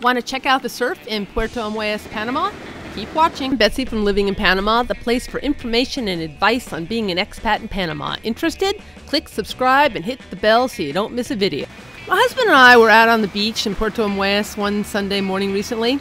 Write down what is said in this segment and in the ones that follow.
Want to check out the surf in Puerto Armuelles, Panama? Keep watching. Betsy from Living in Panama, the place for information and advice on being an expat in Panama. Interested? Click subscribe and hit the bell so you don't miss a video. My husband and I were out on the beach in Puerto Armuelles one Sunday morning recently,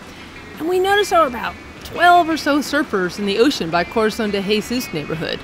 and we noticed there were about 12 or so surfers in the ocean by Corazon de Jesus neighborhood,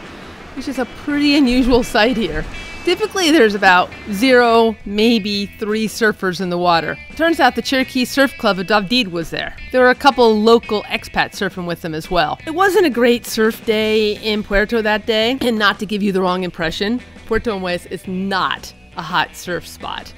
which is a pretty unusual sight here. Typically, there's about zero, maybe three surfers in the water. Turns out the Chiriqui Surf Club of David was there. There were a couple local expats surfing with them as well. It wasn't a great surf day in Puerto that day, and not to give you the wrong impression, Puerto Armuelles is not a hot surf spot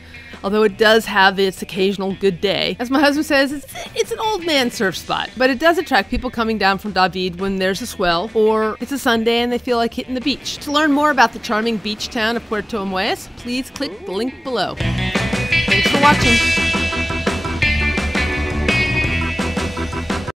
although it does have its occasional good day. As my husband says, it's, it's an old man surf spot, but it does attract people coming down from David when there's a swell or it's a Sunday and they feel like hitting the beach. To learn more about the charming beach town of Puerto Armuelles, please click the link below. Thanks for watching.